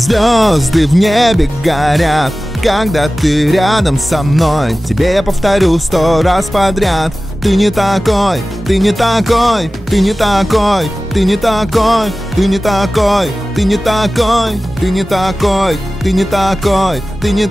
Звезды в небе горят когда ты рядом со мной Тебе я повторю сто раз подряд Ты не такой, ты не такой, ты не такой, ты не такой, ты не такой, ты не такой, ты не такой, ты не такой,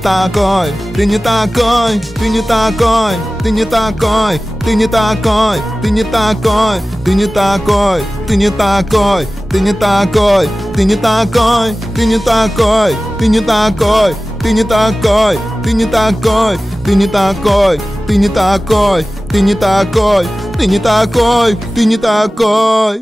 ты не такой, ты не такой, ты не такой, ты не такой, ты не такой, ты не такой, ты не такой, ты не такой, ты не такой, ты не такой, ты не такой, ты не такой, ты не такой, ты не такой, ты не такой, ты не такой, ты не такой, ты не такой, ты не такой.